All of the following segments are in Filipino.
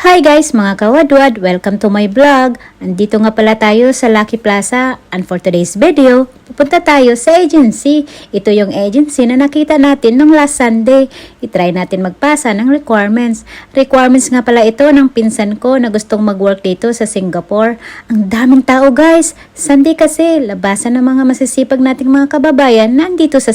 Hi guys mga kawadwad, welcome to my vlog. Andito nga pala tayo sa Lucky Plaza and for today's video, pupunta tayo sa agency. Ito yung agency na nakita natin nung last Sunday. I-try natin magpasa ng requirements. Requirements nga pala ito ng pinsan ko na gustong mag-work dito sa Singapore. Ang daming tao guys. Sunday kasi, labasan ng mga masisipag nating mga kababayan nandito sa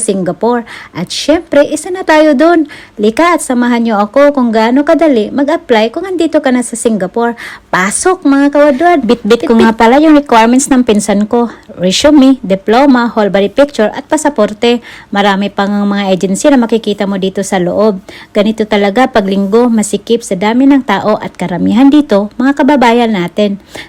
Singapore. At syempre, isa na tayo doon. Lika at samahan nyo ako kung gaano kadali mag-apply kung andito ka na sa Singapore. Pasok mga kawadwad. Bit-bit ko nga pala yung requirements ng pinsan ko. Resume, diploma, whole body picture at pasaporte. Marami pang mga agency na makikita mo dito sa loob. Ganito talaga pag linggo, masikip sa dami ng tao at karamihan dito, mga kababayan natin.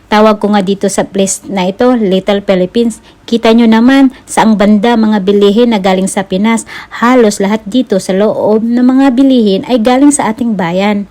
Tawag ko nga dito sa place na ito, Little Philippines. Kita nyo naman sa ang banda mga bilihin na galing sa Pinas. Halos lahat dito sa loob ng mga bilihin ay galing sa ating bayan.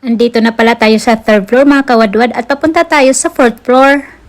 Andito na pala tayo sa third floor mga kawadwad at papunta tayo sa fourth floor.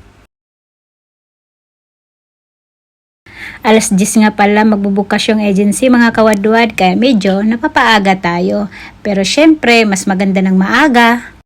Alas 10 nga pala magbubukas yung agency mga kawadwad kaya medyo napapaaga tayo. Pero syempre mas maganda ng maaga.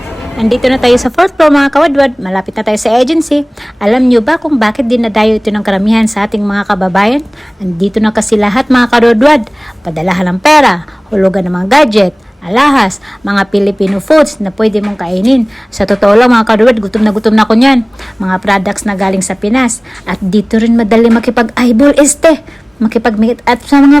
Andito na tayo sa fourth floor mga kawadwad. Malapit na tayo sa agency. Alam nyo ba kung bakit dinadayo ito ng karamihan sa ating mga kababayan? Andito na kasi lahat mga kawadwad. Padalahan ng pera, hulugan ng mga gadget, alahas, mga Filipino foods na pwede mong kainin. Sa totoo lang mga kawadwad, gutom na gutom na ko niyan. Mga products na galing sa Pinas. At dito rin madali makipag-eyeball este. Makipag-meet up sa mga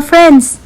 friends.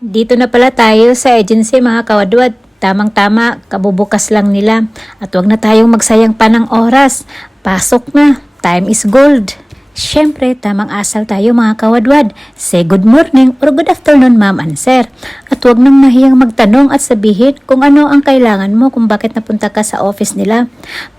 Dito na pala tayo sa agency mga kawadwad. Tamang-tama, kabubukas lang nila. At wag na tayong magsayang pa ng oras. Pasok na. Time is gold. Siyempre, tamang asal tayo mga kawadwad. Say good morning or good afternoon ma'am and sir. At wag nang mahiyang magtanong at sabihin kung ano ang kailangan mo kung bakit napunta ka sa office nila.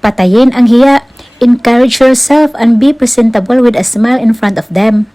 Patayin ang hiya. Encourage yourself and be presentable with a smile in front of them.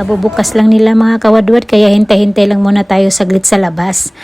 Kabubukas lang nila mga kawadwad kaya hintay-hintay lang muna tayo saglit sa labas.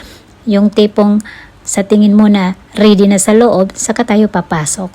Yung tipong sa tingin mo na ready na sa loob, saka tayo papasok.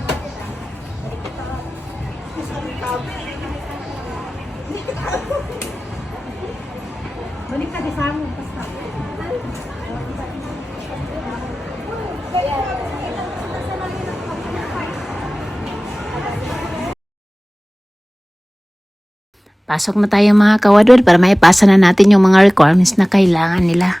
Pasok na tayo mga kawadwad para maipasa na natin yung mga requirements na kailangan nila.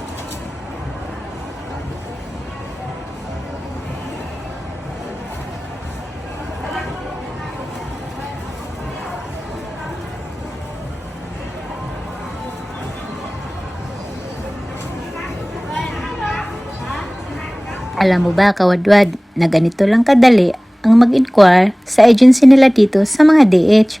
Alam mo ba, kawadwad, na ganito lang kadali ang mag-inquire sa agency nila dito sa mga DH.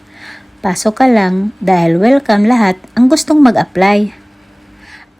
Pasok ka lang dahil welcome lahat ang gustong mag-apply.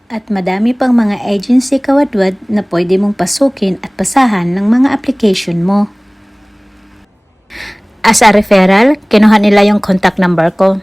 At madami pang mga agency kawadwad na pwede mong pasukin at pasahan ng mga application mo. As a referral, kinuha nila yung contact number ko.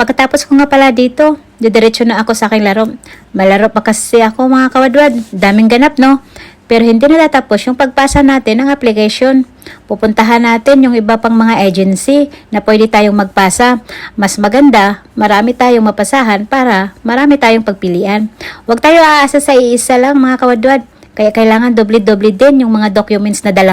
Pagkatapos ko nga pala dito, didiretso na ako sa aking laro. Malaro pa kasi ako mga kawadwad. Daming ganap, no? Pero hindi natatapos yung pagpasa natin ng application. Pupuntahan natin yung iba pang mga agency na pwede tayong magpasa. Mas maganda, marami tayong mapasahan para marami tayong pagpilian. Huwag tayo aasa sa iisa lang mga kawadwad. Kaya kailangan doble-doble din yung mga documents na dala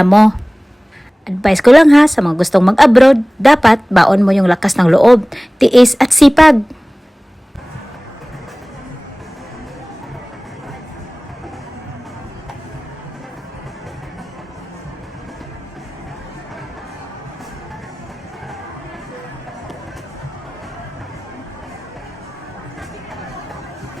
mo. Advice ko lang ha sa mga gustong mag-abroad, dapat baon mo yung lakas ng loob, tiis at sipag.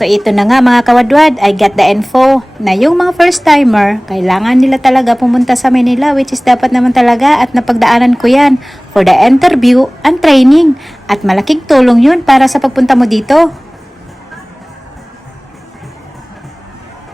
So ito na nga mga kawadwad, I got the info na yung mga first timer, kailangan nila talaga pumunta sa Manila which is dapat naman talaga at napagdaanan ko yan for the interview and training at malaking tulong yun para sa pagpunta mo dito.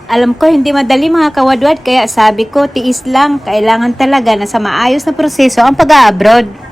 Alam ko hindi madali mga kawadwad kaya sabi ko tiis lang, kailangan talaga na sa maayos na proseso ang pag-abroad.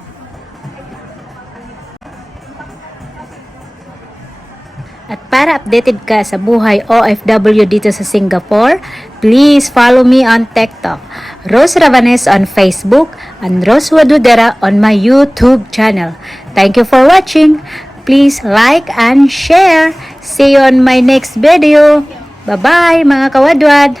At para updated ka sa buhay OFW dito sa Singapore, please follow me on TikTok, Rose Ravanes on Facebook, and Rose Wadudera on my YouTube channel. Thank you for watching. Please like and share. See you on my next video. Bye-bye mga kawadwad!